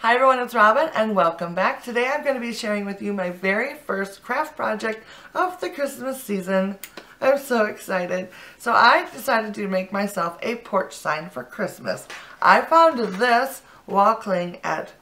Hi everyone, it's Robin and welcome back. Today I'm going to be sharing with you my very first craft project of the Christmas season. I'm so excited. So I decided to make myself a porch sign for Christmas. I found this wall at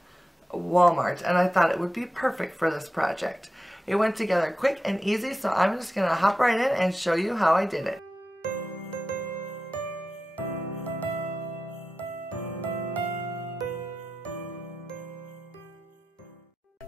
Walmart and I thought it would be perfect for this project. It went together quick and easy so I'm just going to hop right in and show you how I did it.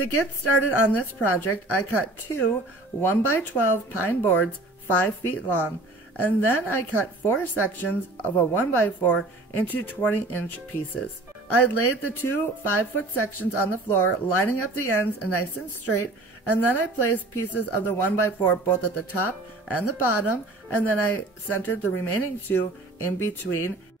To get started on this project, I cut two 1x12 pine boards 5 feet long, and then I cut four sections of a 1x4 into 20 inch pieces. I laid the two 5 foot sections on the floor, lining up the ends nice and straight, and then I placed pieces of the 1x4 both at the top and the bottom, and then I centered the remaining two in between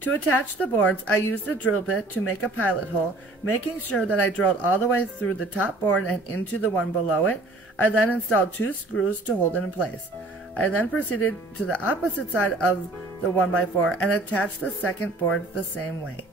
to attach the boards, I used a drill bit to make a pilot hole, making sure that I drilled all the way through the top board and into the one below it. I then installed two screws to hold it in place. I then proceeded to the opposite side of the 1x4 and attached the second board the same way.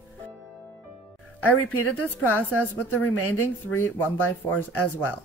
I repeated this process with the remaining three 1x4s as well.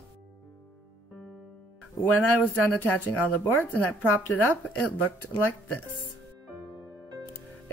When I was done attaching all the boards and I propped it up, it looked like this.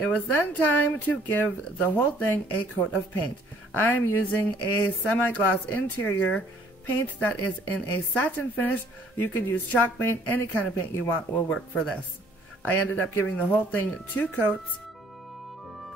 It was then time to give the whole thing a coat of paint. I'm using a semi-gloss interior paint that is in a satin finish. You could use chalk paint, any kind of paint you want will work for this. I ended up giving the whole thing two coats.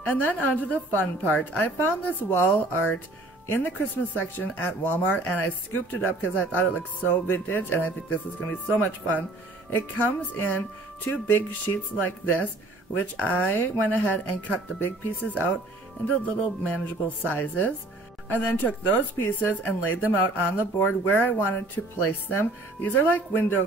And then on to the fun part. I found this wall art in the Christmas section at Walmart and I scooped it up because I thought it looked so vintage and I think this is going to be so much fun. It comes in two big sheets like this which I went ahead and cut the big pieces out into little manageable sizes. I then took those pieces and laid them out on the board where I wanted to place them. These are like window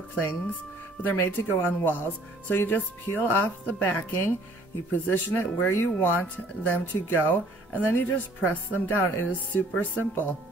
clings, but they're made to go on walls. So you just peel off the backing, you position it where you want them to go, and then you just press them down. It is super simple.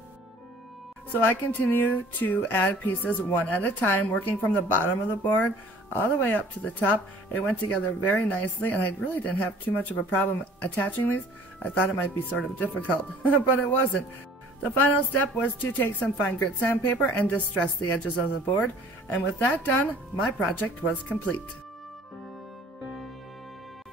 So I continue to add pieces one at a time, working from the bottom of the board all the way up to the top. It went together very nicely, and I really didn't have too much of a problem attaching these. I thought it might be sort of difficult, but it wasn't. The final step was to take some fine grit sandpaper and distress the edges of the board, and with that done, my project was complete.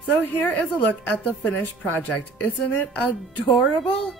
So here is a look at the finished project. Isn't it adorable?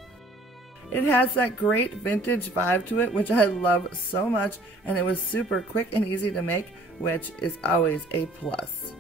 It has that great vintage vibe to it, which I love so much, and it was super quick and easy to make, which is always a plus.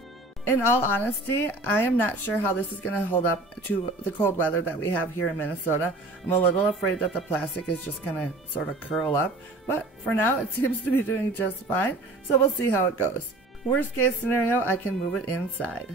In all honesty, I am not sure how this is going to hold up to the cold weather that we have here in Minnesota. I'm a little afraid that the plastic is just going to sort of curl up, but for now it seems to be doing just fine, so we'll see how it goes. Worst case scenario, I can move it inside.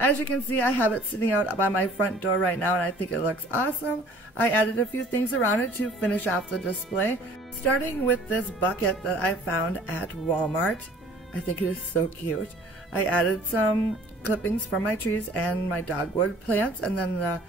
As you can see, I have it sitting out by my front door right now and I think it looks awesome. I added a few things around it to finish off the display, starting with this bucket that I found at Walmart. I think it is so cute. I added some clippings from my trees and my dogwood plants, and then the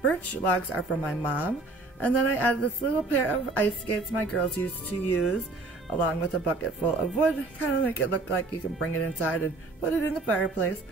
birch logs are from my mom. And then I added this little pair of ice skates my girls used to use, along with a bucket full of wood, kind of make it look like you can bring it inside and put it in the fireplace.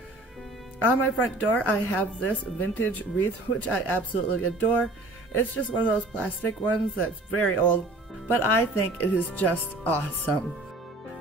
On my front door, I have this vintage wreath, which I absolutely adore. It's just one of those plastic ones that's very old, but I think it is just awesome.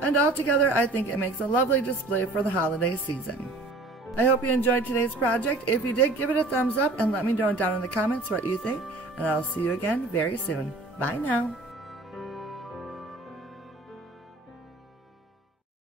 And altogether, I think it makes a lovely display for the holiday season. I hope you enjoyed today's project. If you did, give it a thumbs up and let me know down in the comments what you think. And I'll see you again very soon. Bye now.